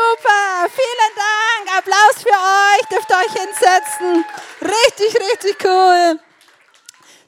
Super, vielen Dank. Applaus für euch. Dürft euch hinsetzen. Richtig, richtig cool.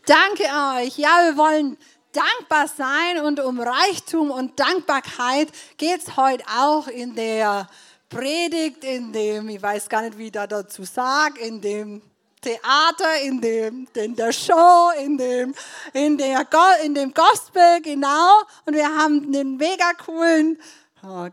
Danke euch. Ja, wir wollen dankbar sein und um Reichtum und Dankbarkeit geht es heute auch in der Predigt, in dem, ich weiß gar nicht, wie ich da dazu sage, in dem Theater, in, dem, in der Show, in dem, in, der, in dem Gospel, genau. Und wir haben einen mega coolen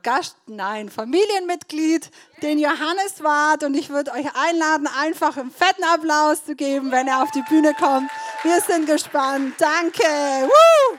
Gast, nein, Familienmitglied, den Johannes wart. Und ich würde euch einladen, einfach einen fetten Applaus zu geben, wenn er auf die Bühne kommt. Wir sind gespannt. Danke. Woo!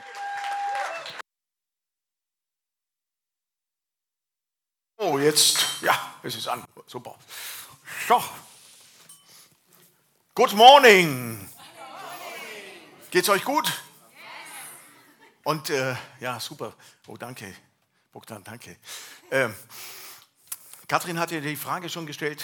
Oh, jetzt, ja, es ist an. Super. So. Good morning. Geht's euch gut? Und äh, ja, super. Oh, danke. Bogdan, danke. Ähm, Kathrin hat dir die Frage schon gestellt.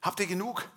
Habt ihr genug?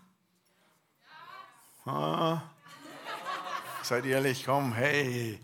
Ah, seid ehrlich, komm, hey.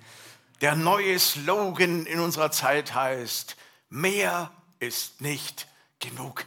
Der neue Slogan in unserer Zeit heißt, mehr ist nicht genug.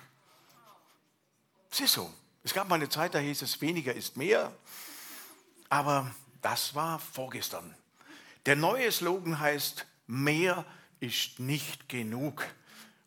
Es ist so. Es gab mal eine Zeit, da hieß es, weniger ist mehr. Aber das war vorgestern. Der neue Slogan heißt, mehr ist nicht genug.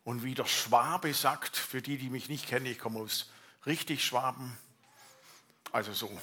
Und wie der Schwabe sagt, für die, die mich nicht kennen, ich komme aus richtig Schwaben, also so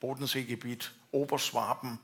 Bodenseegebiet, Oberschwaben,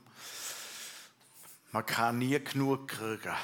man kann nie genug kriegen.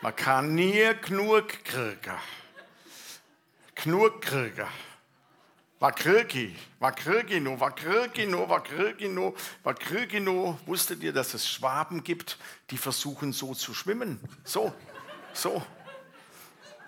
Man kann nie genug kriegen. Genug kriegen. Was krieg ich? Was krieg ich noch? Was krieg ich noch? Was krieg ich noch? Wusstet ihr, dass es Schwaben gibt, die versuchen so zu schwimmen? So, so.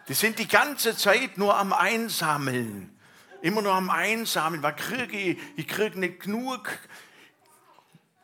Die sind die ganze Zeit nur am Einsammeln. Immer nur am Einsammeln. Was ich? Ich krieg nicht genug.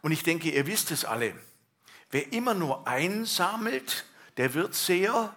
Und ich denke, ihr wisst es alle. Wer immer nur einsammelt, der wird sehr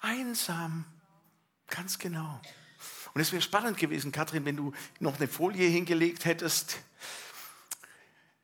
einsam. Ganz genau. Und es wäre spannend gewesen, Kathrin, wenn du noch eine Folie hingelegt hättest.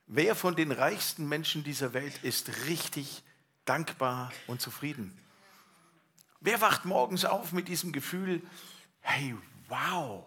Wer von den reichsten Menschen dieser Welt ist richtig dankbar und zufrieden? Wer wacht morgens auf mit diesem Gefühl, hey, wow.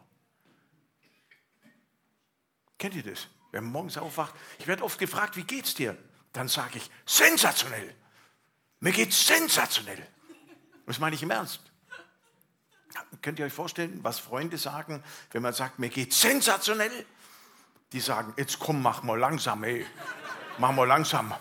Kennt ihr das? Wer morgens aufwacht, ich werde oft gefragt, wie geht's dir? Dann sage ich, sensationell. Mir geht's sensationell. Das meine ich im Ernst. Könnt ihr euch vorstellen, was Freunde sagen, wenn man sagt, mir geht's sensationell? Die sagen, jetzt komm, mach mal langsam, ey. Mach mal langsam.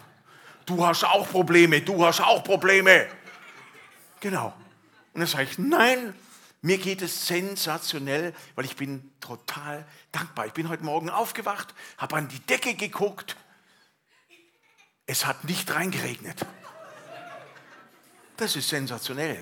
Du hast auch Probleme, du hast auch Probleme. Genau. Und dann sage ich, nein, mir geht es sensationell, weil ich bin total dankbar. Ich bin heute Morgen aufgewacht, habe an die Decke geguckt. Es hat nicht reingeregnet. Das ist sensationell.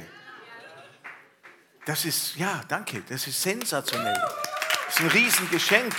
Das ist, ja, danke, das ist sensationell. Das ist ein Riesengeschenk.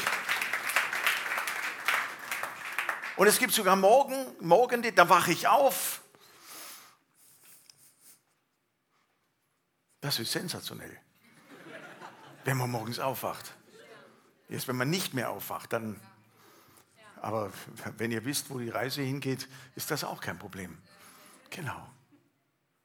Und es gibt sogar Morgen, Morgen, da wache ich auf. Das ist sensationell wenn man morgens aufwacht. Jetzt, wenn man nicht mehr aufwacht, dann. Aber wenn ihr wisst, wo die Reise hingeht, ist das auch kein Problem. Genau.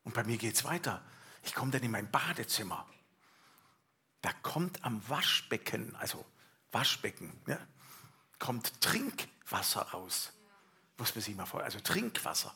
Und bei mir geht es weiter. Ich komme dann in mein Badezimmer. Da kommt am Waschbecken, also Waschbecken, ja, kommt Trinkwasser raus. Muss man sich mal vorstellen. Also Trinkwasser.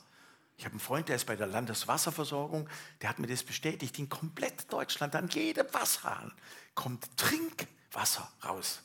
Ich habe einen Freund, der ist bei der Landeswasserversorgung, der hat mir das bestätigt. In komplett Deutschland, an jedem Wasserhahn kommt Trinkwasser raus.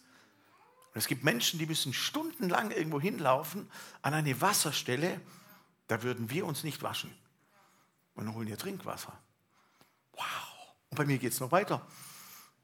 Und es gibt Menschen, die müssen stundenlang irgendwo hinlaufen an eine Wasserstelle, da würden wir uns nicht waschen. Und holen hier Trinkwasser. Wow. Und bei mir geht es noch weiter.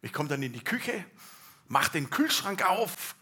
Ich komme dann in die Küche, mache den Kühlschrank auf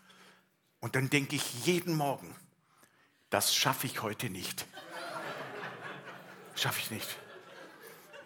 und dann denke ich jeden Morgen, das schaffe ich heute nicht. Schaffe ich nicht.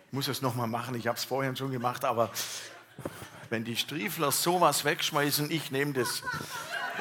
Ich muss es nochmal machen, ich habe es vorhin schon gemacht, aber wenn die Striefler sowas wegschmeißen, ich nehme das.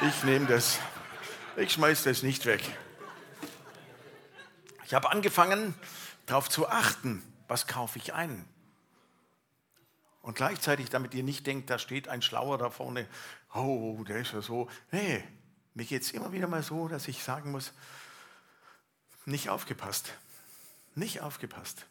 Ich nehme das. Ich schmeiße das nicht weg. Ich habe angefangen, darauf zu achten, was kaufe ich ein. Und gleichzeitig, damit ihr nicht denkt, da steht ein Schlauer da vorne, oh, der ist ja so. Nee, mir geht es immer wieder mal so, dass ich sagen muss, nicht aufgepasst. Nicht aufgepasst.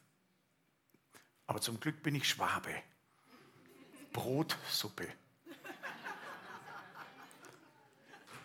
Aber zum Glück bin ich Schwabe. Brotsuppe.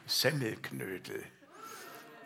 Semmelknödel.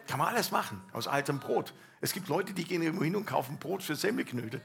Kann man alles machen aus altem Brot. Es gibt Leute, die gehen irgendwo hin und kaufen Brot für Semmelknödel.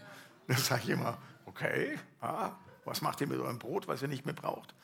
Da sage ich immer, okay, ah, was macht ihr mit eurem Brot, was ihr nicht mehr braucht?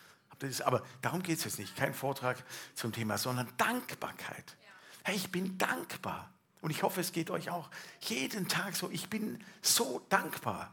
Aber darum geht es jetzt nicht. Kein Vortrag zum Thema, sondern Dankbarkeit. Hey, ich bin dankbar. Und ich hoffe, es geht euch auch jeden Tag so. Ich bin so dankbar.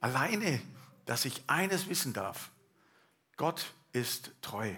Alleine, dass ich eines wissen darf. Gott ist treu.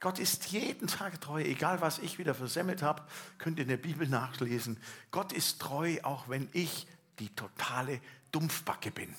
Gott ist jeden Tag treu, egal was ich wieder versemmelt habe, könnt ihr in der Bibel nachlesen. Gott ist treu, auch wenn ich die totale Dumpfbacke bin.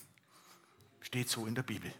Steht so in der Bibel.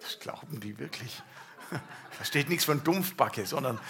Das glauben die wirklich. Da steht nichts von Dumpfbacke, sondern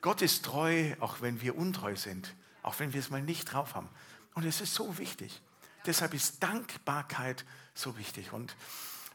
Gott ist treu, auch wenn wir untreu sind, auch wenn wir es mal nicht drauf haben. Und es ist so wichtig. Deshalb ist Dankbarkeit so wichtig. Und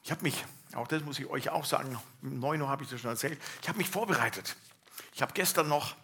ich habe mich, auch das muss ich euch auch sagen, um 9 Uhr habe ich das schon erzählt, ich habe mich vorbereitet. Ich habe gestern noch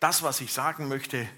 das, was ich sagen möchte,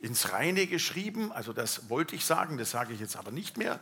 ins Reine geschrieben. Also das wollte ich sagen, das sage ich jetzt aber nicht mehr,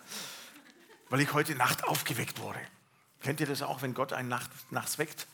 weil ich heute Nacht aufgeweckt wurde. Kennt ihr das auch, wenn Gott einen nacht, nachts weckt?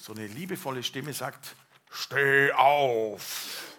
So eine liebevolle Stimme sagt, steh auf,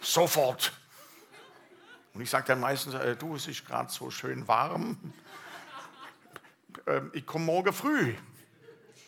sofort. Und ich sage dann meistens, äh, du, es ist gerade so schön warm, ähm, ich komme morgen früh.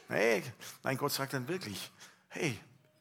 Hey, mein Gott sagt dann wirklich, hey,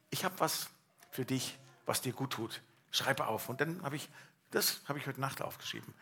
ich habe was für dich, was dir gut tut. Schreibe auf. Und dann habe ich, das habe ich heute Nacht aufgeschrieben.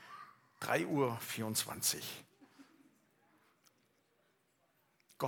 3 Uhr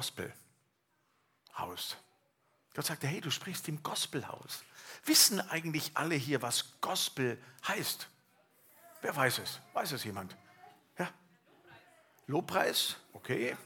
24. Gospelhaus. Gott sagte, hey, du sprichst im Gospelhaus. Wissen eigentlich alle hier, was Gospel heißt? Wer weiß es? Weiß es jemand? Ja? Lobpreis? Okay.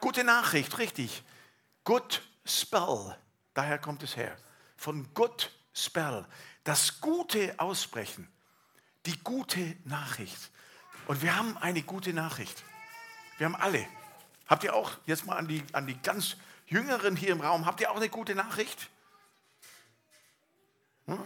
Gute Nachricht, richtig. Good spell, daher kommt es her. Von good spell, das Gute aussprechen, die gute Nachricht. Und wir haben eine gute Nachricht. Wir haben alle. Habt ihr auch, jetzt mal an die, an die ganz Jüngeren hier im Raum, habt ihr auch eine gute Nachricht? Hm?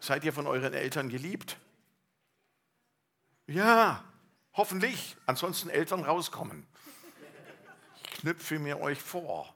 Seid ihr von euren Eltern geliebt? Ja, Hoffentlich, ansonsten Eltern rauskommen. Ich knüpfe mir euch vor.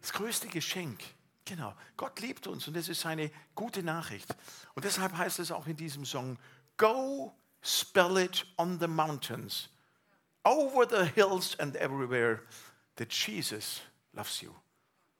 Das größte Geschenk, genau. Gott liebt uns und das ist seine gute Nachricht. Und deshalb heißt es auch in diesem Song, Go spell it on the mountains, over the hills and everywhere, that Jesus loves you.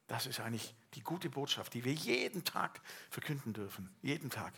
Das ist eigentlich die gute Botschaft, die wir jeden Tag verkünden dürfen. Jeden Tag.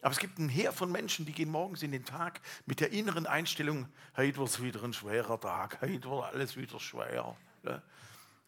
Aber es gibt ein Heer von Menschen, die gehen morgens in den Tag mit der inneren Einstellung, heute wird es wieder ein schwerer Tag, heute wird alles wieder schwer.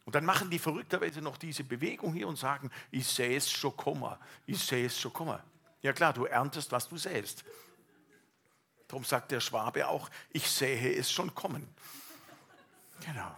Und dann machen die verrückterweise noch diese Bewegung hier und sagen, ich sehe es schon kommen, ich sehe es schon kommen. Ja klar, du erntest, was du sähst. Darum sagt der Schwabe auch, ich sehe es schon kommen. Genau.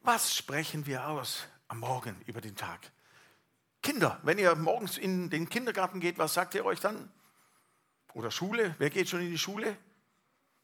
Was sprechen wir aus am Morgen über den Tag? Kinder, wenn ihr morgens in den Kindergarten geht, was sagt ihr euch dann? Oder Schule? Wer geht schon in die Schule?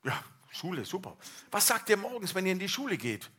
Ja, Schule, super. Was sagt ihr morgens, wenn ihr in die Schule geht?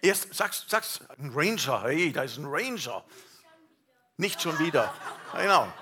Erst sagst, sagst ein Ranger, hey, da ist ein Ranger. Nicht schon wieder. Genau.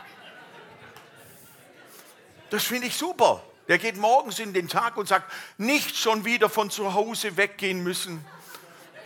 Das finde ich super. Der geht morgens in den Tag und sagt, nicht schon wieder von zu Hause weggehen müssen.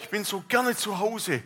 Ich bin so gerne zu Hause.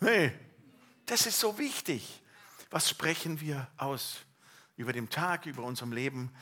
Nee, das ist so wichtig. Was sprechen wir aus über den Tag, über unserem Leben?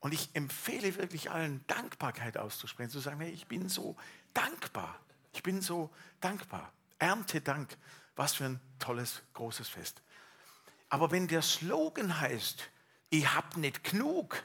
Und ich empfehle wirklich allen, Dankbarkeit auszusprechen, zu sagen, hey, ich bin so dankbar. Ich bin so dankbar. Ernte Dank. Was für ein tolles, großes Fest. Aber wenn der Slogan heißt, ich hab nicht genug,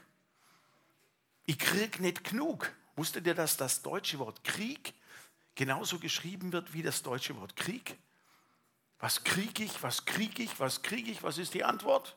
ich krieg nicht genug, wusstet ihr, dass das deutsche Wort Krieg genauso geschrieben wird wie das deutsche Wort Krieg? Was kriege ich, was kriege ich, was kriege ich? Was ist die Antwort?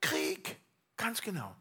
Krieg, ganz genau.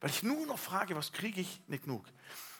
Weil ich nur noch frage, was kriege ich, nicht genug.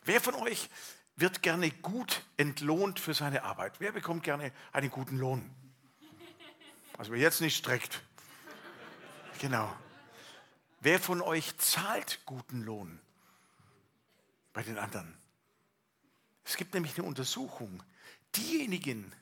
Wer von euch wird gerne gut entlohnt für seine Arbeit? Wer bekommt gerne einen guten Lohn? Also wer jetzt nicht streckt. Genau. Wer von euch zahlt guten Lohn bei den anderen? Es gibt nämlich eine Untersuchung. Diejenigen,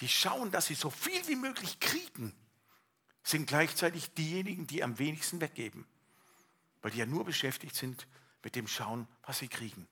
die schauen, dass sie so viel wie möglich kriegen, sind gleichzeitig diejenigen, die am wenigsten weggeben, weil die ja nur beschäftigt sind mit dem Schauen, was sie kriegen.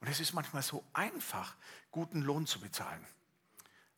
Und es ist manchmal so einfach, guten Lohn zu bezahlen.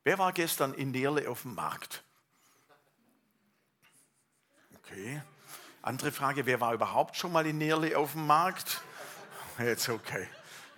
Wer war gestern in Nerle auf dem Markt? Okay. Andere Frage, wer war überhaupt schon mal in Nerle auf dem Markt? Jetzt okay.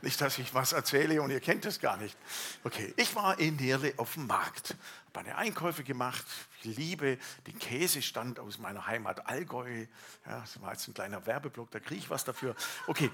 Nicht, dass ich was erzähle und ihr kennt es gar nicht. Okay, ich war in Nerle auf dem Markt, habe meine Einkäufe gemacht. Ich liebe den Käsestand aus meiner Heimat Allgäu. Ja, das war jetzt ein kleiner Werbeblock, da kriege ich was dafür. Okay.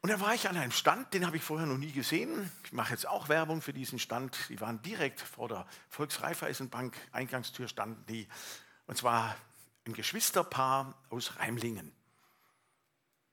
Und da war ich an einem Stand, den habe ich vorher noch nie gesehen. Ich mache jetzt auch Werbung für diesen Stand. Die waren direkt vor der Volksreifeisenbank, Eingangstür standen die. Und zwar ein Geschwisterpaar aus Reimlingen.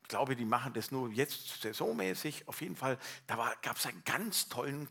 Ich glaube, die machen das nur jetzt saisonmäßig. Auf jeden Fall, da gab es einen ganz tollen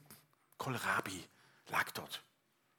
Kohlrabi, lag dort.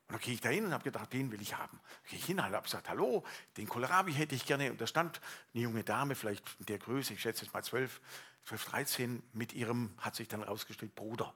Und dann gehe ich da hin und habe gedacht, den will ich haben. Gehe ich hin und habe gesagt, hallo, den Kohlrabi hätte ich gerne. Und da stand eine junge Dame, vielleicht in der Größe, ich schätze jetzt mal 12, 12, 13, mit ihrem, hat sich dann rausgestellt, Bruder.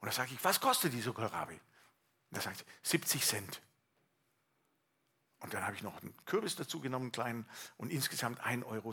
Und da sage ich, was kostet dieser Kohlrabi? Und da sagt sie, 70 Cent. Und dann habe ich noch einen Kürbis dazu genommen, einen kleinen, und insgesamt 1,60 Euro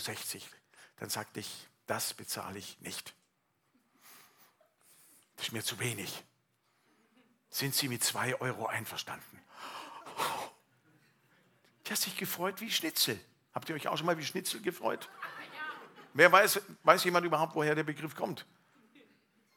dann sagte ich, das bezahle ich nicht. Das ist mir zu wenig. Sind Sie mit zwei Euro einverstanden? Die hat sich gefreut wie Schnitzel. Habt ihr euch auch schon mal wie Schnitzel gefreut? Wer weiß, weiß jemand überhaupt, woher der Begriff kommt?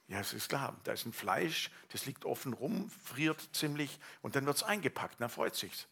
Ja, es ist klar. Da ist ein Fleisch, das liegt offen rum, friert ziemlich und dann wird es eingepackt. Dann freut sich's.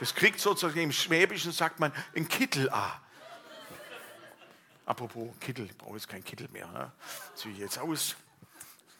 Das kriegt sozusagen im Schwäbischen, sagt man, ein Kittel A. Apropos Kittel, ich brauche jetzt keinen Kittel mehr. Ne? Ziehe ich jetzt aus.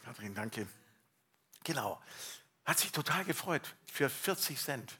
Kathrin, danke. Genau. Hat sich total gefreut. Für 40 Cent.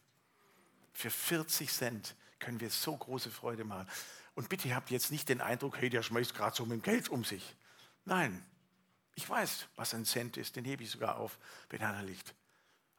Für 40 Cent können wir so große Freude machen. Und bitte habt jetzt nicht den Eindruck, hey, der schmeißt gerade so mit dem Geld um sich. Nein, ich weiß, was ein Cent ist, den hebe ich sogar auf, wenn einer liegt.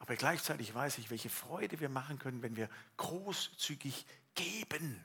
Aber gleichzeitig weiß ich, welche Freude wir machen können, wenn wir großzügig geben.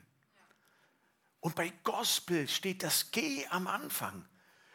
Und bei Gospel steht das G am Anfang.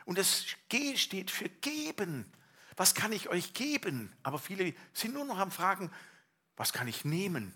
Und das G steht für geben. Was kann ich euch geben? Aber viele sind nur noch am Fragen, was kann ich nehmen?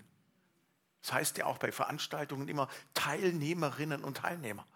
Das heißt ja auch bei Veranstaltungen immer Teilnehmerinnen und Teilnehmer.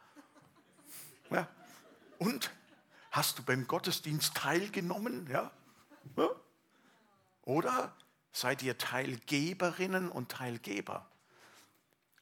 Ja. Und hast du beim Gottesdienst teilgenommen? Ja? ja? Oder seid ihr Teilgeberinnen und Teilgeber?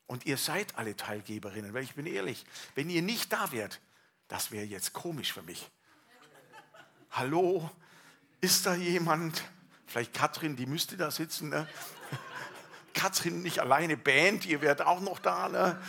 Und ihr seid alle Teilgeberinnen, weil ich bin ehrlich, wenn ihr nicht da wärt, das wäre jetzt komisch für mich. Hallo, ist da jemand? Vielleicht Katrin, die müsste da sitzen. Ne? Katrin nicht alleine, Band, ihr werdet auch noch da. Ne?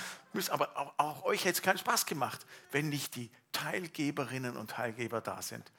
Aber auch, auch euch hätte es keinen Spaß gemacht, wenn nicht die Teilgeberinnen und Teilgeber da sind,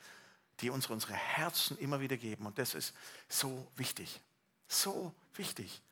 die uns unsere Herzen immer wieder geben. Und das ist so wichtig. So wichtig.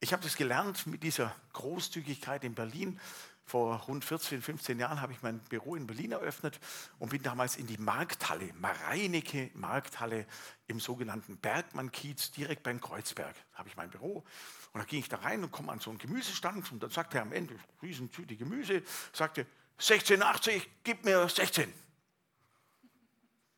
Ich habe das gelernt mit dieser Großzügigkeit in Berlin. Vor rund 14, 15 Jahren habe ich mein Büro in Berlin eröffnet und bin damals in die Markthalle, Mareinecke Markthalle im sogenannten Bergmann-Kiez, direkt beim Kreuzberg. Habe ich mein Büro und da ging ich da rein und komme an so einen Gemüsestand und dann sagte er am Ende, Riesentüte Gemüse, sagte 16,80, gib mir 16.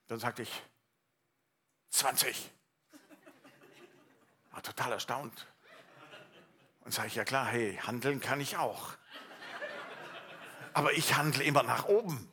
Dann sagte ich 20. War total erstaunt. Und sage ich, ja klar, hey, handeln kann ich auch. Aber ich handle immer nach oben,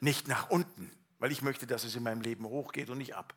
nicht nach unten, weil ich möchte, dass es in meinem Leben hochgeht und nicht ab.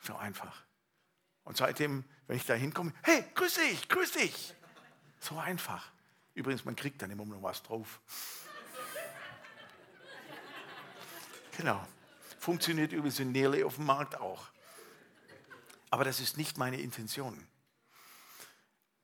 So einfach. Und seitdem, wenn ich da hinkomme, hey, grüß dich, grüß dich. So einfach. Übrigens, man kriegt dann immer noch was drauf. Genau. Funktioniert übrigens in Nähle auf dem Markt auch. Aber das ist nicht meine Intention.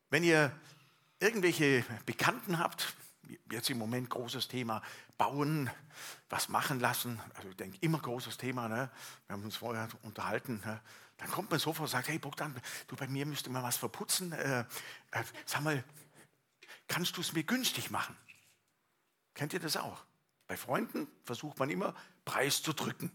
Wenn ihr irgendwelche Bekannten habt, jetzt im Moment großes Thema bauen, was machen lassen, also ich denke immer großes Thema, ne? wir haben uns vorher unterhalten, ne? dann kommt man sofort und sagt, hey Bogdan, du bei mir müsste mal was verputzen, äh, äh, sag mal, kannst du es mir günstig machen? Kennt ihr das auch? Bei Freunden versucht man immer, Preis zu drücken.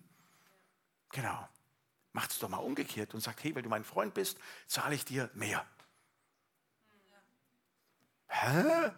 Genau. Macht es doch mal umgekehrt und sagt, hey, weil du mein Freund bist, zahle ich dir mehr. Hä?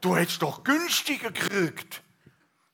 Du hättest doch günstiger gekriegt.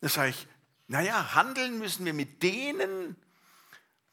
Da sage ich, naja, handeln müssen wir mit denen,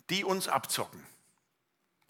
die uns abzocken.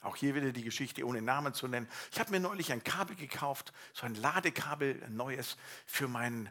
Auch hier wieder die Geschichte ohne Namen zu nennen. Ich habe mir neulich ein Kabel gekauft, so ein Ladekabel, ein neues für mein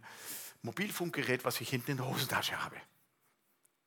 Mobilfunkgerät, was ich hinten in der Hosentasche habe.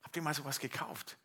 Habt ihr mal sowas gekauft?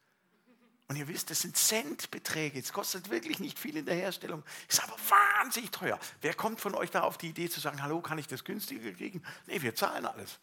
Und ihr wisst, das sind Centbeträge. Es kostet wirklich nicht viel in der Herstellung, ist aber wahnsinnig teuer. Wer kommt von euch da auf die Idee zu sagen, hallo, kann ich das günstiger kriegen? Nee, wir zahlen alles.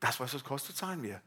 Das, was es kostet, zahlen wir.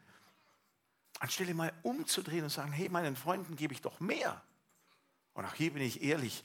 Anstelle mal umzudrehen und sagen, hey, meinen Freunden gebe ich doch mehr. Und auch hier bin ich ehrlich,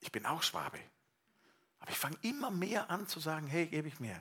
ich bin auch Schwabe. Aber ich fange immer mehr an zu sagen, hey, gebe ich mehr.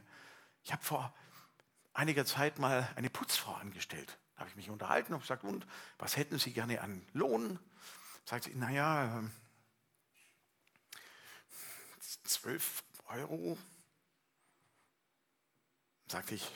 Ich habe vor einiger Zeit mal eine Putzfrau angestellt habe ich mich unterhalten und gesagt, und was hätten Sie gerne an Lohn? Sagt sie, naja, 12 Euro. Sagte ich,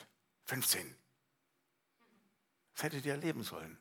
15. Das hättet ihr erleben sollen.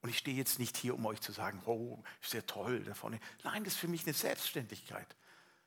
Und ich stehe jetzt nicht hier, um euch zu sagen, oh, ist ja toll da vorne. Nein, das ist für mich eine Selbstständigkeit.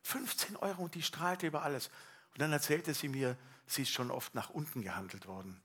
15 Euro und die strahlte über alles. Und dann erzählte sie mir, sie ist schon oft nach unten gehandelt worden.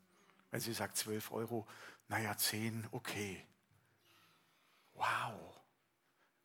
Wenn sie sagt 12 Euro, naja, 10, okay. Wow.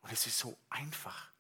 Und es ist so einfach.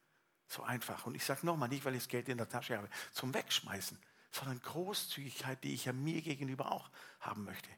So einfach. Und ich sage nochmal, nicht weil ich das Geld in der Tasche habe, zum Wegschmeißen, sondern Großzügigkeit, die ich ja mir gegenüber auch haben möchte.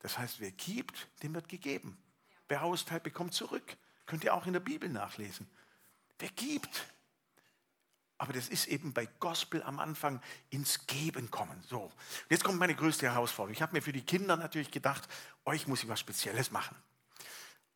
Das heißt, wer gibt, dem wird gegeben. Wer austeilt, bekommt zurück. Könnt ihr auch in der Bibel nachlesen. Wer gibt, aber das ist eben bei Gospel am Anfang ins Geben kommen. So, jetzt kommt meine größte Herausforderung. Ich habe mir für die Kinder natürlich gedacht, euch muss ich was Spezielles machen.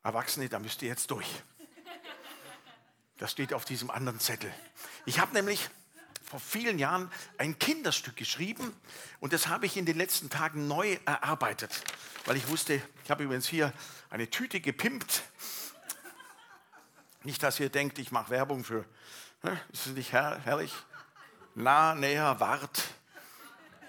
Erwachsene, da müsst ihr jetzt durch. Das steht auf diesem anderen Zettel. Ich habe nämlich vor vielen Jahren ein Kinderstück geschrieben und das habe ich in den letzten Tagen neu erarbeitet, weil ich wusste, ich habe übrigens hier eine Tüte gepimpt. Nicht, dass ihr denkt, ich mache Werbung für ist es nicht herr, herrlich? Nah, näher, wart.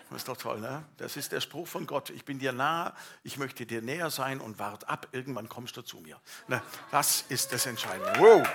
Das ist doch toll, ne? Das ist der Spruch von Gott. Ich bin dir nah, ich möchte dir näher sein und wart ab. Irgendwann kommst du zu mir. Ne? Das ist das Entscheidende. Wow.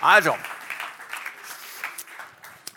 Also,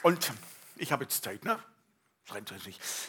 und ich habe jetzt Zeit, ne?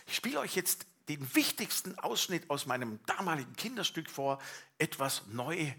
Ich spiele euch jetzt den wichtigsten Ausschnitt aus meinem damaligen Kinderstück vor, etwas neu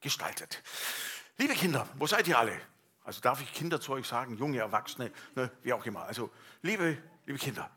gestaltet. Liebe Kinder, wo seid ihr alle? Also darf ich Kinder zu euch sagen, junge Erwachsene, ne, wie auch immer. Also liebe, liebe Kinder,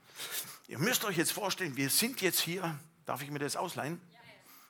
ihr müsst euch jetzt vorstellen, wir sind jetzt hier, darf ich mir das ausleihen?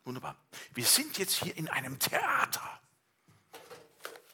Wunderbar. Wir sind jetzt hier in einem Theater.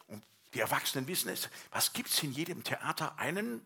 Und die Erwachsenen wissen es, was gibt es in jedem Theater? Einen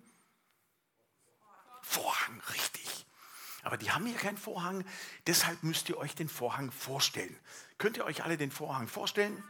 Vorhang, richtig. Aber die haben hier keinen Vorhang, deshalb müsst ihr euch den Vorhang vorstellen. Könnt ihr euch alle den Vorhang vorstellen?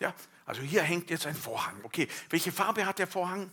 Ja, also hier hängt jetzt ein Vorhang. Okay, welche Farbe hat der Vorhang?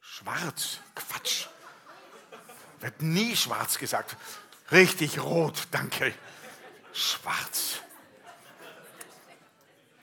Schwarz. Quatsch. Wird nie schwarz gesagt. Richtig rot, danke. Schwarz.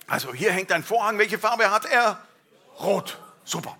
Also hier hängt ein Vorhang. Welche Farbe hat er? Rot. Super.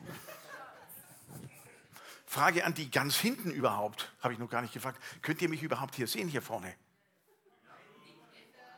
Frage an die ganz hinten überhaupt, habe ich noch gar nicht gefragt. Könnt ihr mich überhaupt hier sehen, hier vorne?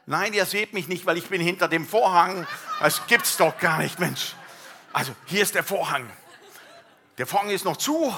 Nein, ihr seht mich nicht, weil ich bin hinter dem Vorhang. Das gibt's doch gar nicht, Mensch. Also, hier ist der Vorhang. Der Vorhang ist noch zu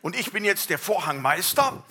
und ich bin jetzt der Vorhangmeister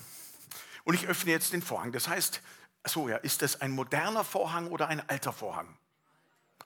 und ich öffne jetzt den Vorhang. Das heißt, so ja, ist das ein moderner Vorhang oder ein alter Vorhang?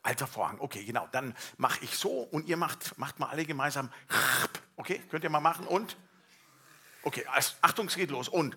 Alter Vorhang, okay, genau. Dann mache ich so und ihr macht, macht mal alle gemeinsam. Okay, könnt ihr mal machen und? Okay, Achtung, es geht los. Und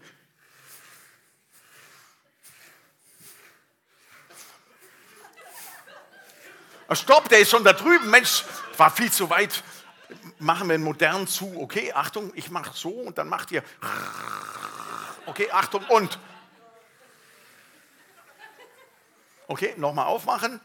stopp, der ist schon da drüben. Mensch, war viel zu weit. Machen wir modernen zu. Okay, Achtung, ich mache so und dann macht ihr. Okay, Achtung und. Okay, nochmal aufmachen.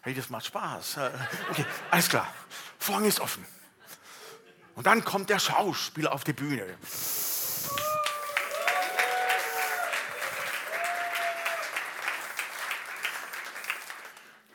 Hey, das macht Spaß. Äh, okay, alles klar. Vorhang ist offen. Und dann kommt der Schauspieler auf die Bühne.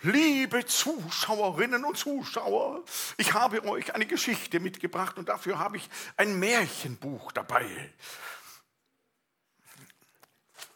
Liebe Zuschauerinnen und Zuschauer, ich habe euch eine Geschichte mitgebracht und dafür habe ich ein Märchenbuch dabei.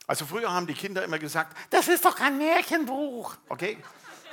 Also früher haben die Kinder immer gesagt, das ist doch kein Märchenbuch. Okay?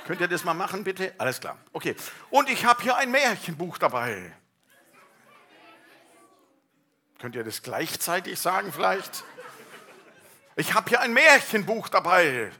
Könnt ihr das mal machen, bitte? Alles klar. Okay. Und ich habe hier ein Märchenbuch dabei. Könnt ihr das gleichzeitig sagen vielleicht? Ich habe hier ein Märchenbuch dabei.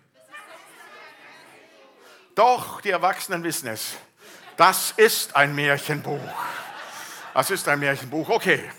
Doch, die Erwachsenen wissen es. Das ist ein Märchenbuch. Das ist ein Märchenbuch, okay.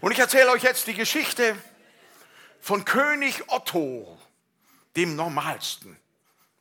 Und ich erzähle euch jetzt die Geschichte von König Otto, dem Normalsten.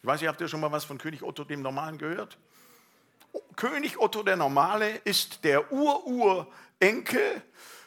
Ich weiß nicht, habt ihr schon mal was von König Otto dem Normalen gehört? König Otto der Normale ist der Ururenkel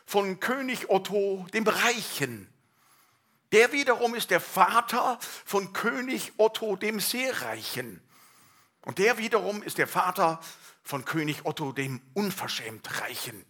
von König Otto dem Reichen. Der wiederum ist der Vater von König Otto dem Seereichen. Und der wiederum ist der Vater von König Otto dem unverschämt Reichen.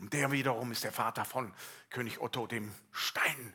Und der wiederum ist der Vater von König Otto dem Steinreichen.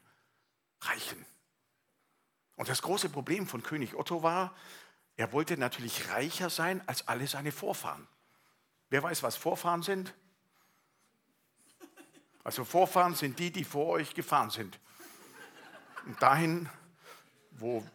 Und das große Problem von König Otto war, er wollte natürlich reicher sein als alle seine Vorfahren. Wer weiß, was Vorfahren sind? Also Vorfahren sind die, die vor euch gefahren sind. Und dahin, wo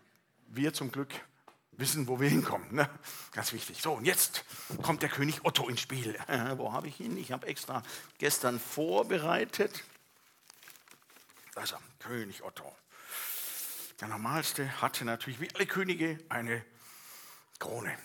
wir zum Glück wissen, wo wir hinkommen. Ne? Ganz wichtig. So, und jetzt kommt der König Otto ins Spiel. Äh, wo habe ich ihn? Ich habe extra gestern vorbereitet. Da ist er, König Otto. Der Normalste hatte natürlich wie alle Könige eine Krone.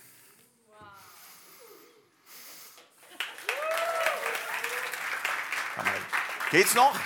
Geht's noch?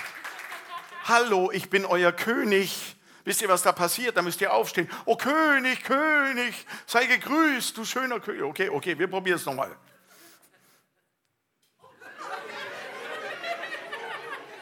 Hallo, ich bin euer König. Wisst ihr, was da passiert? Da müsst ihr aufstehen. Oh König, König, sei gegrüßt, du schöner König. Okay, okay, wir probieren es nochmal.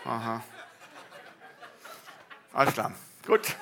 Aha. Alles klar. Gut.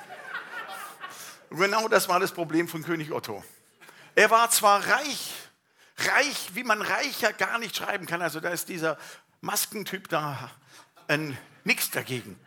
Genau das war das Problem von König Otto. Er war zwar reich, reich, wie man reicher gar nicht schreiben kann. Also da ist dieser Maskentyp da ein Nix dagegen.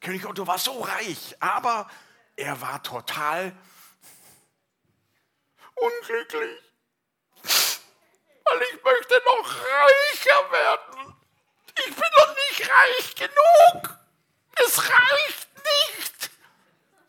König Otto war so reich, aber er war total unglücklich. Weil ich möchte noch reicher werden. Ich bin noch nicht reich genug. Es reicht nicht.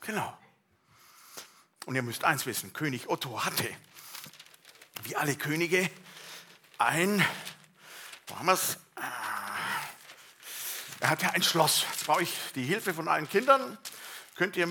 Genau. Und ihr müsst eins wissen, König Otto hatte, wie alle Könige, ein, wo haben wir es? Er hatte ein Schloss. Jetzt brauche ich die Hilfe von allen Kindern. Könnt ihr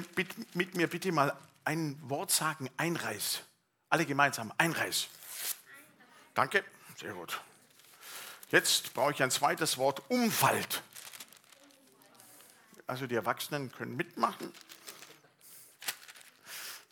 mit mir bitte mal ein Wort sagen? Einreis. Alle gemeinsam. Einreis. Danke. Sehr gut. Jetzt brauche ich ein zweites Wort. Umfalt. Also die Erwachsenen können mitmachen.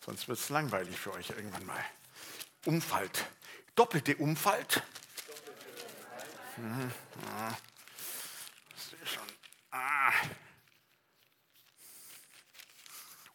Sonst wird es langweilig für euch irgendwann mal. Umfalt. Doppelte Umfalt. Mhm. Ja. Ah.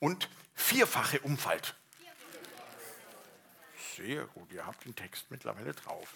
Und vierfache Umfalt. Sehr gut, ihr habt den Text mittlerweile drauf.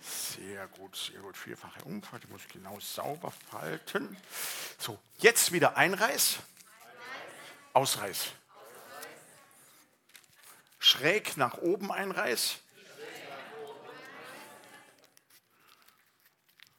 Sehr gut, sehr gut. Vierfache Umfalt, ich muss genau sauber falten. So, jetzt wieder Einreiß, Ausreiß. Schräg nach oben Einreiß,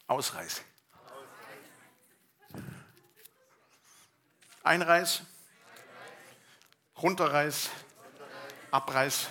Ausreiß. Einreiß, Runterreiß, Abreiß,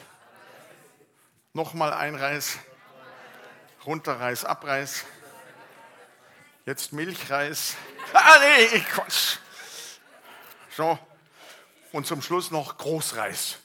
nochmal Einreiß, Runterreiß, Abreiß, jetzt Milchreis. Ah, nee, Quatsch. So, und zum Schluss noch Großreis.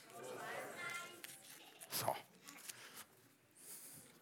So.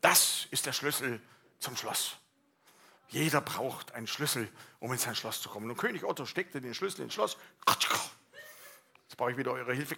Das ist der Schlüssel zum Schloss. Jeder braucht einen Schlüssel, um in sein Schloss zu kommen. Und König Otto steckte den Schlüssel ins Schloss. Jetzt brauche ich wieder eure Hilfe.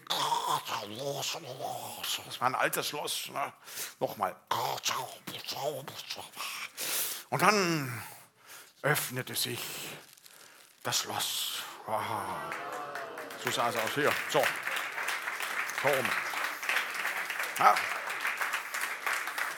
Das war ein altes Schloss. Ne? Nochmal. Und dann öffnete sich das Schloss. So sah es aus hier. So. So Ja.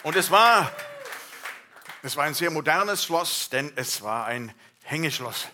Und es war es war ein sehr modernes Schloss, denn es war ein Hängeschloss.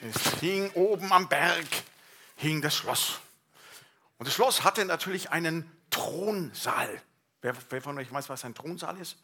Es hing oben am Berg, hing das Schloss. Und das Schloss hatte natürlich einen Thronsaal. Wer, wer von euch weiß, was ein Thronsaal ist?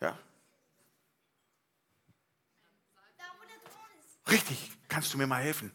Ja? Richtig, kannst du mir mal helfen?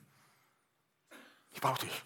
Ich brauche dich.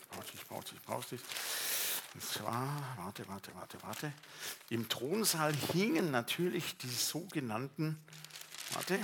Ich brauche dich, ich brauche dich, ich brauche dich. Und zwar, warte, warte, warte, warte. Im Thronsaal hingen natürlich die sogenannten, warte.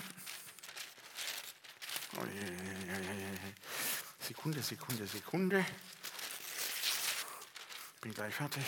Sekunde, Sekunde, Sekunde. Bin gleich fertig.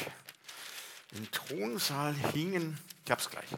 Im Thronsaal hingen, ich hab's gleich.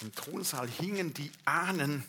Im Thronsaal hingen die Ahnen.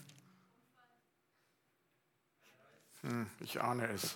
Hm, ich ahne es.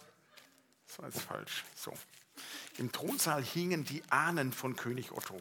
Das war jetzt falsch. So. Im Thronsaal hingen die Ahnen von König Otto.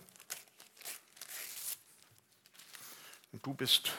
Und du bist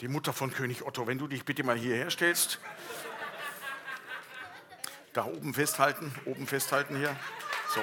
die Mutter von König Otto. Wenn du dich bitte mal hierher stellst. Da oben festhalten, oben festhalten hier. So.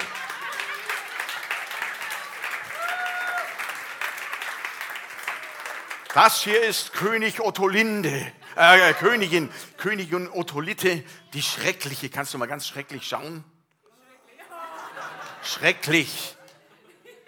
Das hier ist König Ottolinde, äh, Königin, Königin Ottolite, die schreckliche. Kannst du mal ganz schrecklich schauen? Schrecklich.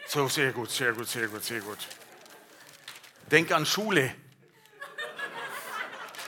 So, sehr gut, sehr gut, sehr gut, sehr gut. Denk an Schule.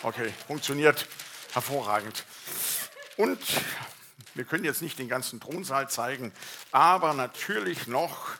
Okay, funktioniert hervorragend. Und wir können jetzt nicht den ganzen Thronsaal zeigen, aber natürlich noch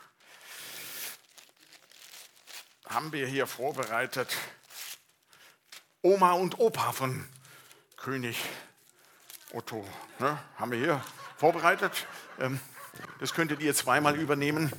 haben wir hier vorbereitet Oma und Opa von König Otto. Ne? Haben wir hier vorbereitet. Ähm, das könntet ihr zweimal übernehmen,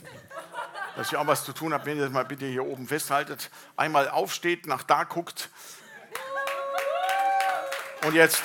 dass ihr auch was zu tun habt, wenn ihr das mal bitte hier oben festhaltet. Einmal aufsteht, nach da guckt. Und jetzt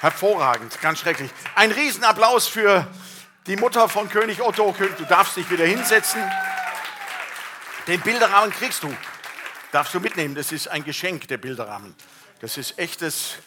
Hervorragend, ganz schrecklich. Ein Riesenapplaus für die Mutter von König Otto. Du darfst dich wieder hinsetzen. Den Bilderrahmen kriegst du. Darfst du mitnehmen. Das ist ein Geschenk, der Bilderrahmen. Das ist echtes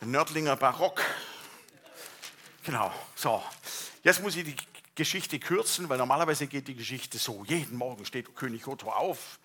Nördlinger Barock. Genau. So. Jetzt muss ich die Geschichte kürzen, weil normalerweise geht die Geschichte so. Jeden Morgen steht König Otto auf,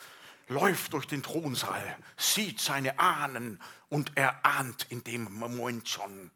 läuft durch den Thronsaal, sieht seine Ahnen und er ahnt in dem Moment schon,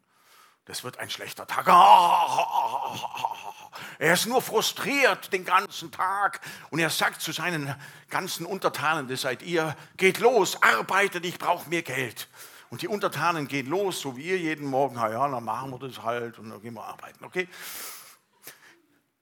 das wird ein schlechter Tag. Er ist nur frustriert den ganzen Tag und er sagt zu seinen ganzen Untertanen, das seid ihr, geht los, arbeitet, ich brauche mehr Geld. Und die Untertanen gehen los, so wie ihr jeden Morgen, ja, ja, dann machen wir das halt und dann gehen wir arbeiten, okay?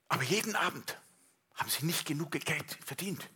Aber jeden Abend haben sie nicht genug Geld verdient.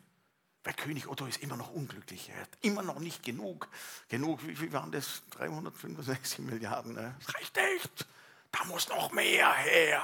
Weil König Otto ist immer noch unglücklich. Er hat immer noch nicht genug. Genug, wie viel waren das? 365 Milliarden. Ne? Das reicht nicht. Da muss noch mehr her.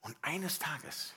Und eines Tages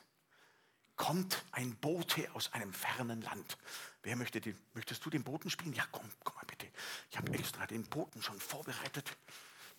kommt ein Bote aus einem fernen Land. Wer möchte den, möchtest du den Boten spielen? Ja, komm, komm mal bitte. Ich habe extra den Boten schon vorbereitet.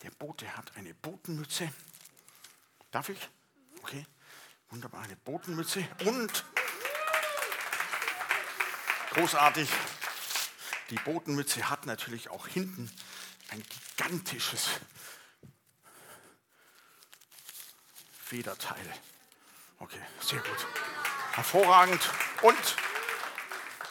Der Bote hat eine Botenmütze. Darf ich? Okay. Wunderbar, eine Botenmütze. Und Großartig. Die Botenmütze hat natürlich auch hinten ein gigantisches Federteil. Okay, sehr gut. Hervorragend. Und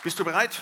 bist du bereit?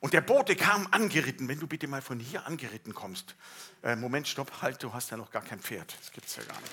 Und der Bote kam angeritten. Wenn du bitte mal von hier angeritten kommst. Äh, Moment, stopp, halt, du hast ja noch gar kein Pferd. Das gibt es ja gar nicht.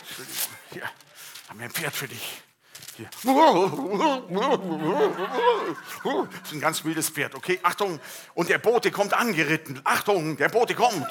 Entschuldigung. Hier haben wir ein Pferd für dich. Das ist ein ganz wildes Pferd. Okay, Achtung. Und der Bote kommt angeritten. Achtung, der Bote kommt.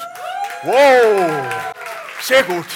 Wow. Sehr gut.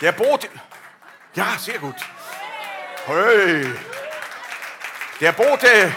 Der Bote. Ja, sehr gut. Hey. Der Bote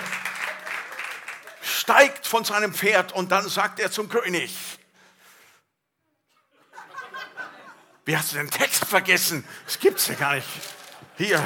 steigt von seinem Pferd und dann sagt er zum König, Wie hast du den Text vergessen? Das gibt's ja gar nicht. Hier,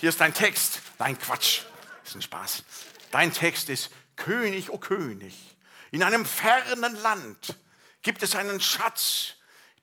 hier ist dein Text. Nein, Quatsch. Das ist ein Spaß. Dein Text ist König, o oh König. In einem fernen Land gibt es einen Schatz,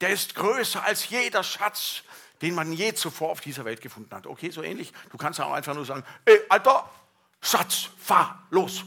der ist größer als jeder Schatz, den man je zuvor auf dieser Welt gefunden hat. Okay, so ähnlich. Du kannst auch einfach nur sagen, ey, Alter, Schatz, fahr, los.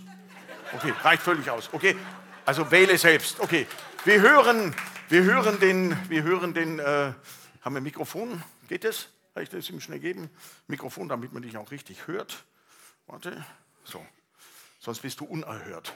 Okay, reicht völlig aus. Okay, also wähle selbst. Okay, wir hören wir hören den, wir hören den, äh, haben wir ein Mikrofon? Geht das? Kann ich das ihm schnell geben? Mikrofon, damit man dich auch richtig hört. Warte, so. Sonst bist du unerhört.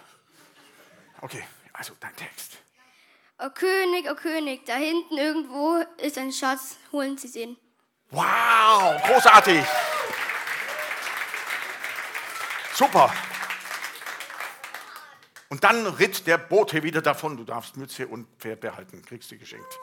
Okay, also dein Text. O König, o König, da hinten irgendwo ist ein Schatz, holen Sie den. Wow, großartig. Super. Und dann ritt der Bote wieder davon. Du darfst Mütze und Pferd behalten, kriegst du geschenkt.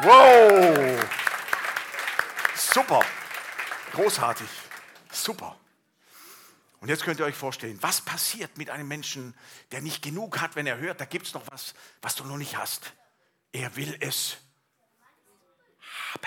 Wow! Super! Großartig! Super! Und jetzt könnt ihr euch vorstellen, was passiert mit einem Menschen, der nicht genug hat, wenn er hört, da gibt es noch was, was du noch nicht hast. Er will es haben.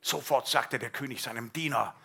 Sofort sagte der König seinem Diener,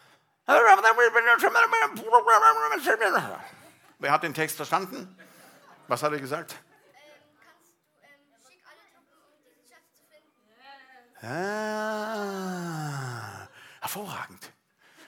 wer hat den Text verstanden? Was hat er gesagt? Ah, hervorragend.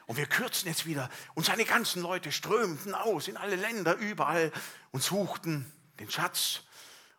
Und wir kürzen jetzt wieder. Und seine ganzen Leute strömten aus in alle Länder, überall und suchten den Schatz.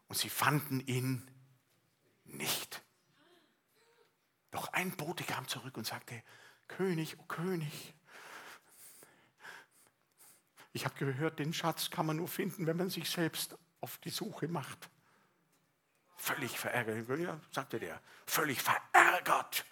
Und sie fanden ihn nicht. Doch ein Bote kam zurück und sagte, König, oh König, ich habe gehört, den Schatz kann man nur finden, wenn man sich selbst auf die Suche macht. Völlig verärgert, ja, sagte der, völlig verärgert,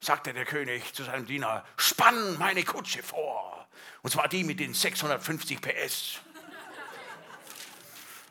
sagte der König zu seinem Diener, spann meine Kutsche vor. Und zwar die mit den 650 PS.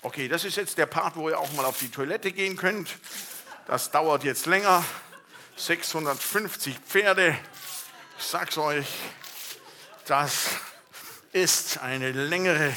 Okay, das ist jetzt der Part, wo ihr auch mal auf die Toilette gehen könnt. Das dauert jetzt länger. 650 Pferde. Ich sag's euch, das ist eine längere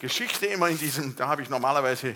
Geschichte immer in diesem. Da habe ich normalerweise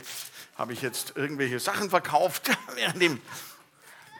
habe ich jetzt irgendwelche Sachen verkauft, dem,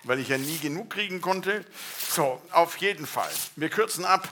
weil ich ja nie genug kriegen konnte. So, auf jeden Fall. Wir kürzen ab.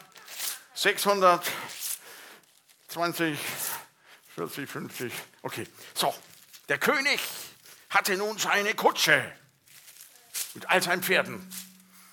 620, 40, 50. Okay, so. Der König hatte nun seine Kutsche mit all seinen Pferden.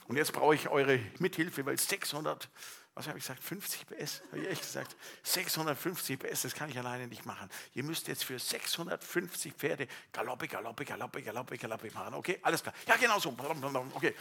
Und jetzt brauche ich eure Mithilfe, weil 600 was habe ich gesagt, 50 PS? Habe ich echt gesagt, 650 PS, das kann ich alleine nicht machen. Ihr müsst jetzt für 650 Pferde Galoppe, Galoppe, Galoppe, Galoppe, Galoppe machen. Okay, alles klar. Ja, genau so. Okay.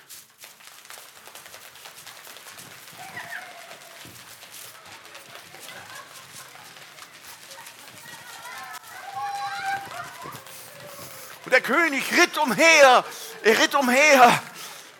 Und der König ritt umher, er ritt umher,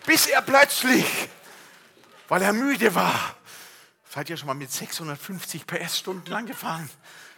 bis er plötzlich, weil er müde war, Seid ihr schon mal mit 650 PS stundenlang gefahren?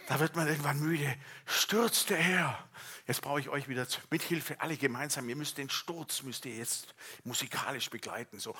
Da wird man irgendwann müde. Stürzte er. Jetzt brauche ich euch wieder mit Hilfe, alle gemeinsam. Ihr müsst den Sturz, müsst ihr jetzt musikalisch begleiten. So.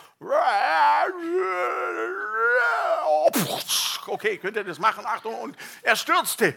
Okay, könnt ihr das machen? Achtung, und er stürzte.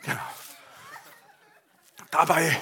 Genau. Dabei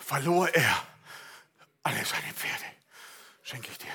verlor er alle seine Pferde schenke ich dir.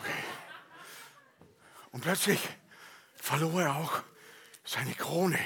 Okay. Und plötzlich verlor er auch seine Krone.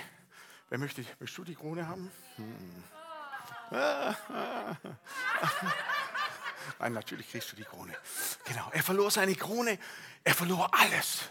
Wer möchte, möchtest du die Krone haben? Hm. Nein, natürlich kriegst du die Krone. Genau, er verlor seine Krone, er verlor alles.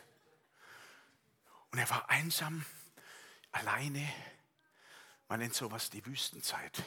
Und er war einsam, alleine. Man nennt sowas die Wüstenzeit.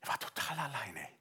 Er war total alleine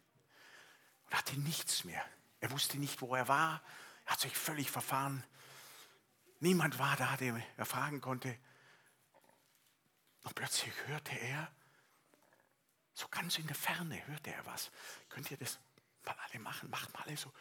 und hatte nichts mehr. Er wusste nicht, wo er war. Er hat sich völlig verfahren. Niemand war da, den er fragen konnte. Und plötzlich hörte er, so ganz in der Ferne hörte er was. Könnt ihr das mal alle machen? Macht mal alle so.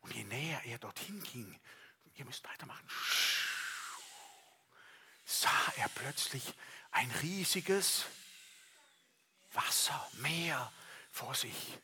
Und je näher er dorthin ging, ihr müsst weitermachen sah er plötzlich ein riesiges Wassermeer vor sich.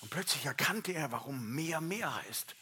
Und plötzlich erkannte er, warum Meer Meer heißt.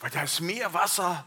Weil da ist mehr Wasser,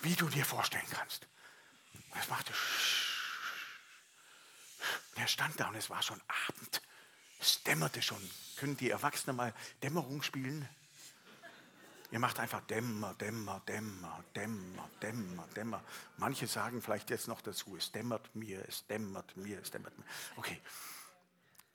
wie du dir vorstellen kannst. Und es machte und er stand da und es war schon Abend. Es dämmerte schon. Können die Erwachsenen mal Dämmerung spielen? Ihr macht einfach Dämmer, Dämmer, Dämmer, Dämmer, Dämmer, Dämmer. Manche sagen vielleicht jetzt noch dazu, es dämmert mir, es dämmert mir, es dämmert mir. Okay.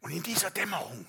Und in dieser Dämmerung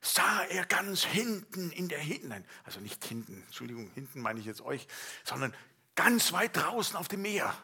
sah er ganz hinten in der Hinten, also nicht hinten, Entschuldigung, hinten meine ich jetzt euch, sondern ganz weit draußen auf dem Meer,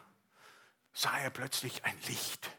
sah er plötzlich ein Licht.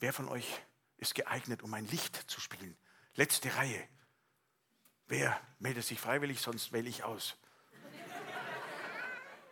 Wer von euch ist geeignet, um ein Licht zu spielen? Letzte Reihe. Wer meldet sich freiwillig, sonst wähle ich aus.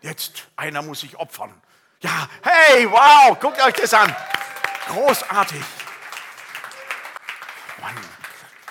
Jetzt, einer muss sich opfern. Ja, hey, wow, guckt euch das an. Großartig. Mann,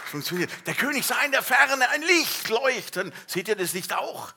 funktioniert. Der König sah in der Ferne ein Licht leuchten. Seht ihr das Licht auch?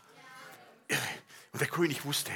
Und der König wusste,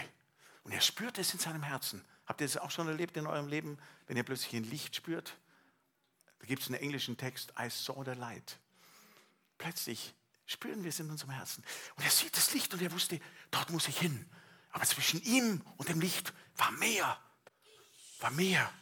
Und er spürt es in seinem Herzen. Habt ihr das auch schon erlebt in eurem Leben, wenn ihr plötzlich ein Licht spürt? Da gibt es einen englischen Text, I saw the light. Plötzlich spüren wir es in unserem Herzen. Und er sieht das Licht und er wusste, dort muss ich hin. Aber zwischen ihm und dem Licht war mehr. War mehr.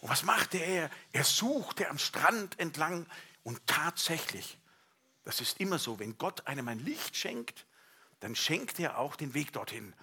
Und was machte er? Er suchte am Strand entlang und tatsächlich, das ist immer so, wenn Gott einem ein Licht schenkt, dann schenkt er auch den Weg dorthin.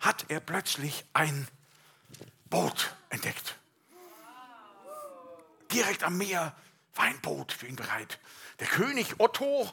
Hat er plötzlich ein Boot entdeckt. Direkt am Meer war ein Boot für ihn bereit. Der König Otto,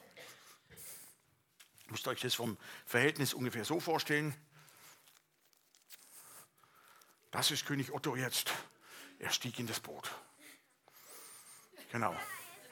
müsst euch das vom Verhältnis ungefähr so vorstellen. Das ist König Otto jetzt. Er stieg in das Boot. Genau.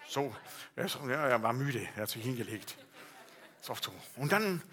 So, er, ist, ja, er war müde, er hat sich hingelegt. Ist oft so. Und dann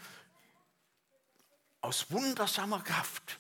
aus wundersamer Kraft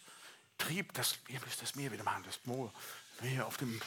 trieb das, ihr müsst das Meer wieder machen, das Meer auf dem,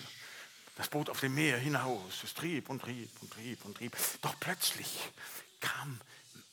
das Boot auf dem Meer hinaus. Es trieb und trieb und trieb und trieb. Doch plötzlich kam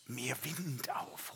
mehr Wind auf.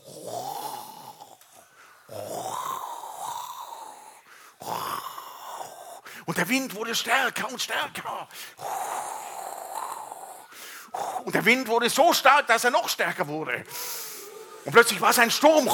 Und der Wind wurde stärker und stärker. Und der Wind wurde so stark, dass er noch stärker wurde. Und plötzlich war es ein Sturm.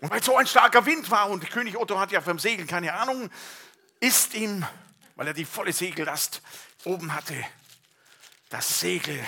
Und weil so ein starker Wind war und König Otto hat ja vom Segel keine Ahnung, ist ihm, weil er die volle Segellast oben hatte, das Segel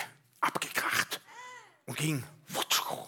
abgekracht und ging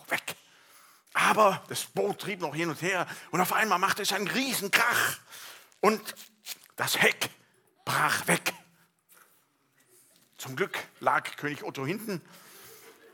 weg. Aber das Boot trieb noch hin und her und auf einmal machte es einen riesen Krach und das Heck brach weg. Zum Glück lag König Otto hinten.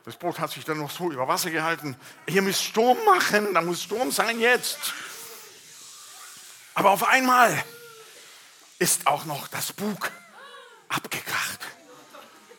Das Boot hat sich dann noch so über Wasser gehalten. Hier muss Sturm machen, da muss Sturm sein jetzt. Aber auf einmal ist auch noch das Bug abgekracht.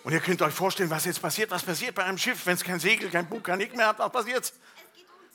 Und ihr könnt euch vorstellen, was jetzt passiert. Was passiert bei einem Schiff, wenn es kein Segel, kein Bug, kein Nick mehr hat? Was passiert?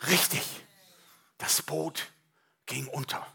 Richtig. Das Boot ging unter.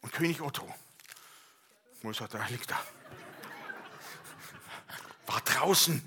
Und König Otto, wo ist er? Da liegt er war draußen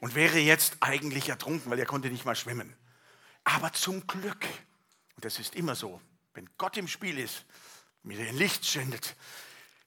und wäre jetzt eigentlich ertrunken, weil er konnte nicht mal schwimmen. Aber zum Glück, und das ist immer so, wenn Gott im Spiel ist, mir ein Licht sendet,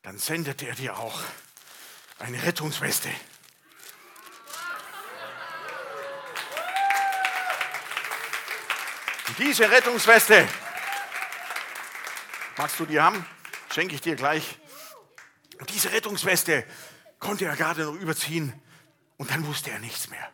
dann sendet er dir auch eine Rettungsweste. Und diese Rettungsweste, magst du die haben? Schenke ich dir gleich. Und diese Rettungsweste konnte er gerade noch überziehen und dann wusste er nichts mehr.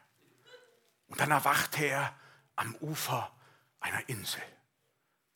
Und dann erwachte er am Ufer einer Insel.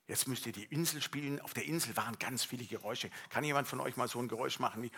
Jetzt müsst ihr die Insel spielen. Auf der Insel waren ganz viele Geräusche. Kann jemand von euch mal so ein Geräusch machen wie.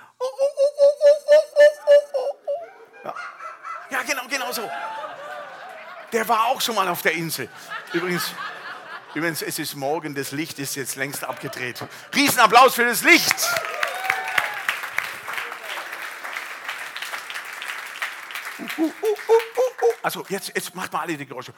Ja, genau, genau so. Der war auch schon mal auf der Insel. Übrigens, übrigens, es ist morgen, das Licht ist jetzt längst abgedreht. Riesenapplaus für das Licht. Also jetzt, jetzt macht mal alle die Geräusche.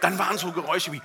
Dann waren so Geräusche wie.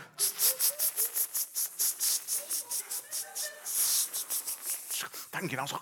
Dann genauso.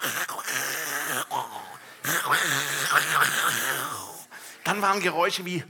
Dann waren Geräusche wie.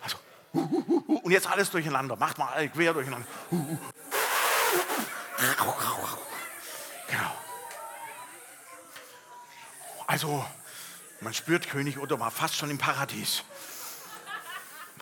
Also, und jetzt alles durcheinander. Macht mal alle quer durcheinander. Also, man spürt, König Otto war fast schon im Paradies.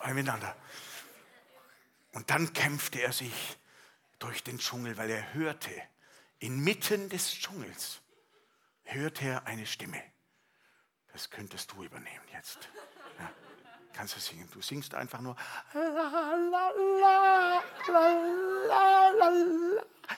Miteinander. Und dann kämpfte er sich durch den Dschungel, weil er hörte, inmitten des Dschungels, hörte er eine Stimme. Das könntest du übernehmen jetzt. Ja, kannst du singen? Du singst einfach nur.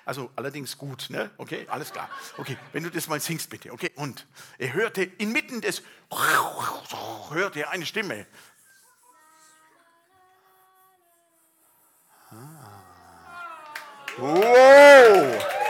Also allerdings gut, ne? Okay, alles klar. Okay, wenn du das mal singst, bitte. Okay, und er hörte inmitten des hörte er eine Stimme. Ah. Oh.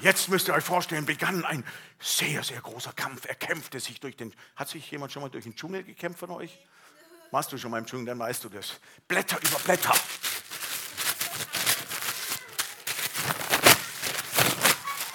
Jetzt müsst ihr euch vorstellen, begann ein sehr, sehr großer Kampf. Er kämpfte sich durch den. Hat sich jemand schon mal durch den Dschungel gekämpft von euch? Machst du schon mal im Dschungel, dann weißt du das. Blätter über Blätter.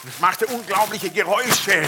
Es machte unglaubliche Geräusche.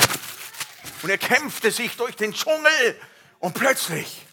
Und er kämpfte sich durch den Dschungel. Und plötzlich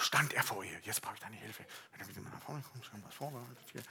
stand er vor ihr. Jetzt brauche ich deine Hilfe. Wenn du mal nach vorne kommst, schon was vorbereitet hier.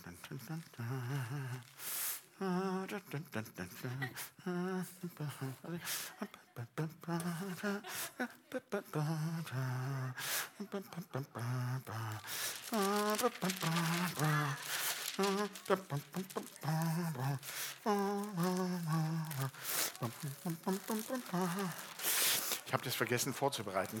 Ich habe das vergessen vorzubereiten.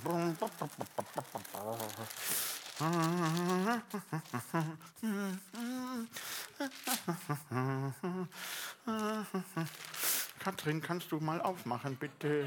Katrin, kannst du mal aufmachen, bitte?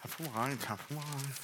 Hervorragend, hervorragend.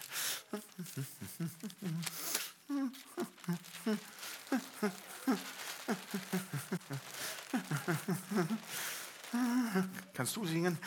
Kannst du singen?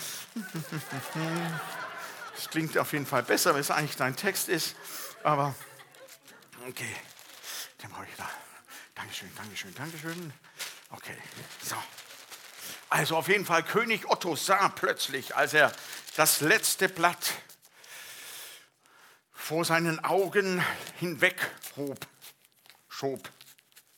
Das klingt auf jeden Fall besser, wenn es eigentlich dein Text ist. Aber okay, den brauche ich da. Dankeschön, Dankeschön, Dankeschön. Okay, so. Also auf jeden Fall, König Otto sah plötzlich, als er das letzte Blatt vor seinen Augen hinweg hob, schob,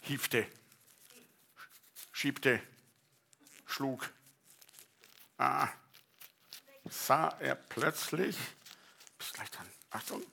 hiefte, schiebte, schlug. Ah, sah er plötzlich, bis gleich dran, Achtung.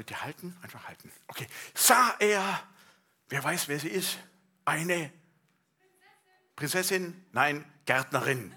Bitte halten, einfach halten. Okay, sah er, wer weiß, wer sie ist? Eine Prinzessin? Nein, Gärtnerin.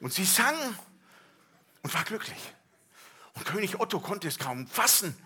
Und sie sang und war glücklich. Und König Otto konnte es kaum fassen.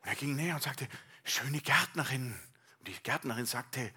Und er ging näher und sagte, schöne Gärtnerin. Und die Gärtnerin sagte,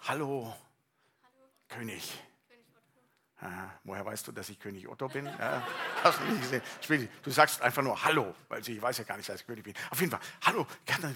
hallo, hallo. König. Ah, woher weißt du, dass ich König Otto bin? Ja, hast du nicht gesehen? Du sagst einfach nur Hallo, weil sie weiß ja gar nicht, dass ich König bin. Auf jeden Fall, Hallo,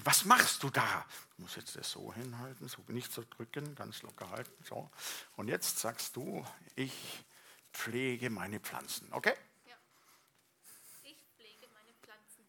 was machst du da? Du musst jetzt das so hinhalten, so nicht so drücken, ganz locker halten. So. Und jetzt sagst du, ich pflege meine Pflanzen. Okay? Ja. Ich pflege meine Pflanzen.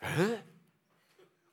Hä?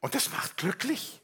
Und das macht glücklich?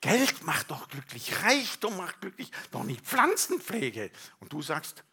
Geld macht doch glücklich, Reichtum macht glücklich, doch nicht Pflanzenpflege. Und du sagst,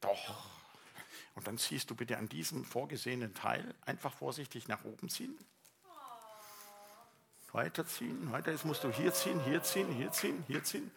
doch. Und dann ziehst du bitte an diesem vorgesehenen Teil einfach vorsichtig nach oben ziehen. Weiterziehen, weiter. Jetzt musst du hier ziehen, hier ziehen, hier ziehen, hier ziehen.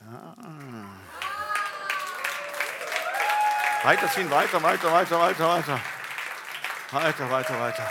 Ja. Weiterziehen, weiter, weiter, weiter, weiter, weiter. Weiter, weiter, weiter.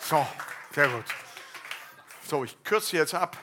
So, sehr gut. So, ich kürze jetzt ab,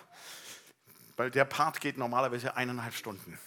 weil der Part geht normalerweise eineinhalb Stunden.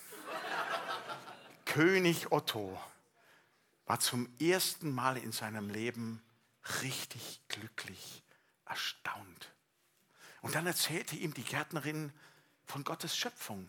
König Otto war zum ersten Mal in seinem Leben richtig glücklich, erstaunt. Und dann erzählte ihm die Gärtnerin von Gottes Schöpfung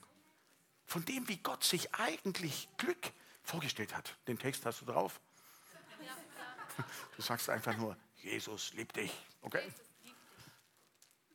von dem, wie Gott sich eigentlich Glück vorgestellt hat. Den Text hast du drauf. Du sagst einfach nur, Jesus liebt dich. Okay?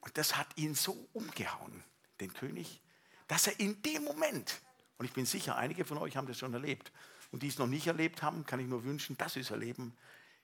Und das hat ihn so umgehauen, den König, dass er in dem Moment, und ich bin sicher, einige von euch haben das schon erlebt, und die es noch nicht erlebt haben, kann ich nur wünschen, dass sie es erleben.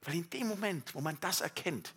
Weil in dem Moment, wo man das erkennt,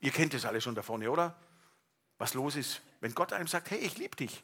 ihr kennt es alle schon da vorne, oder? Was los ist, wenn Gott einem sagt, hey, ich liebe dich.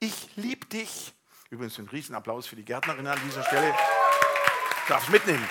Ich liebe dich. Übrigens ein Riesenapplaus für die Gärtnerin an dieser Stelle. Darf es mitnehmen.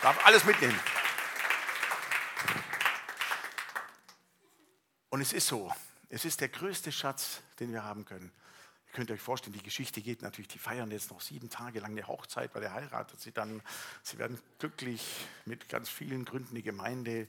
Darf alles mitnehmen. Und es ist so. Es ist der größte Schatz, den wir haben können. Ihr könnt euch vorstellen, die Geschichte geht natürlich, die feiern jetzt noch sieben Tage lang eine Hochzeit, weil er heiratet sie dann. Sie werden glücklich mit ganz vielen Gründen die Gemeinde.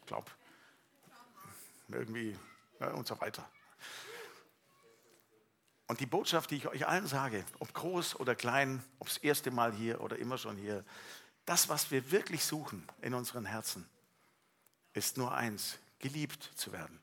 Ich glaube, irgendwie ja, und so weiter. Und die Botschaft, die ich euch allen sage, ob groß oder klein, ob das erste Mal hier oder immer schon hier, das, was wir wirklich suchen in unseren Herzen, ist nur eins, geliebt zu werden.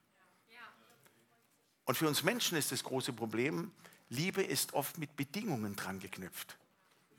Und für uns Menschen ist das große Problem, Liebe ist oft mit Bedingungen dran geknüpft.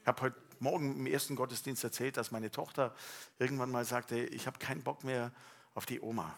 Ich habe heute Morgen im ersten Gottesdienst erzählt, dass meine Tochter irgendwann mal sagte, ich habe keinen Bock mehr auf die Oma.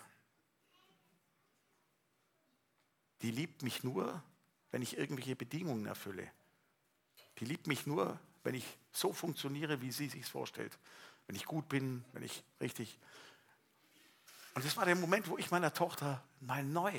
die liebt mich nur, wenn ich irgendwelche Bedingungen erfülle. Die liebt mich nur, wenn ich so funktioniere, wie sie sich vorstellt. Wenn ich gut bin, wenn ich richtig. Und das war der Moment, wo ich meiner Tochter mal neu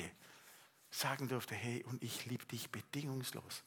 sagen durfte, hey, und ich liebe dich bedingungslos.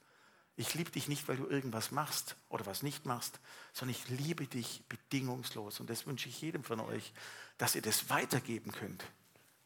Ich liebe dich nicht, weil du irgendwas machst oder was nicht machst, sondern ich liebe dich bedingungslos. Und das wünsche ich jedem von euch, dass ihr das weitergeben könnt.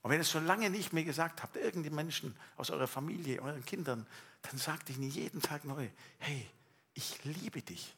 Und wenn ihr es schon lange nicht mehr gesagt habt, irgendeinen Menschen aus eurer Familie, euren Kindern, dann sagt ihnen jeden Tag neu, hey, ich liebe dich.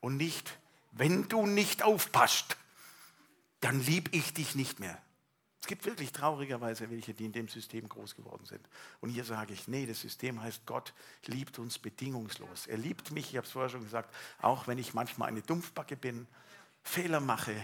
Und nicht, wenn du nicht aufpasst, dann liebe ich dich nicht mehr. Es gibt wirklich traurigerweise welche, die in dem System groß geworden sind. Und hier sage ich, nee, das System heißt, Gott liebt uns bedingungslos. Er liebt mich, ich habe es vorher schon gesagt, auch wenn ich manchmal eine Dumpfbacke bin, Fehler mache.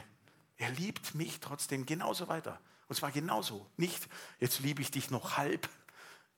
Er liebt mich trotzdem genauso weiter. Und zwar genauso. Nicht, jetzt liebe ich dich noch halb,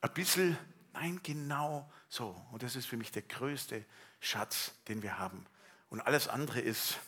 ein bisschen. Nein, genau so. Und das ist für mich der größte Schatz, den wir haben. Und alles andere ist,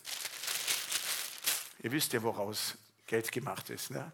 ihr wisst ja, woraus Geld gemacht ist. Ne?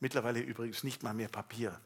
Mittlerweile übrigens nicht mal mehr Papier,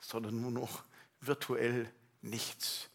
sondern nur noch virtuell nichts.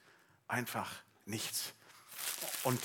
Einfach nichts. Und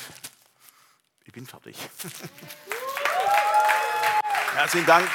ich bin fertig. Herzlichen Dank.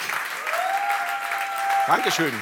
Dankeschön.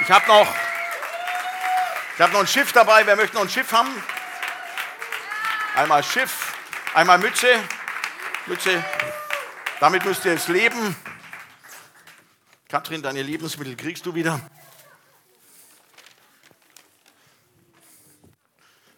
Ich habe noch, hab noch ein Schiff dabei. Wer möchte noch ein Schiff haben? Einmal Schiff, einmal Mütze. Mütze. Damit müsst ihr jetzt leben. Kathrin, deine Lebensmittel kriegst du wieder.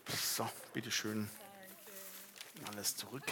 So, bitteschön. Alles zurück.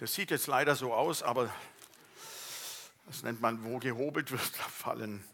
Das sieht jetzt leider so aus, aber das nennt man, wo gehobelt wird, da fallen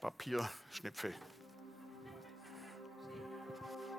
Papierschnipfel.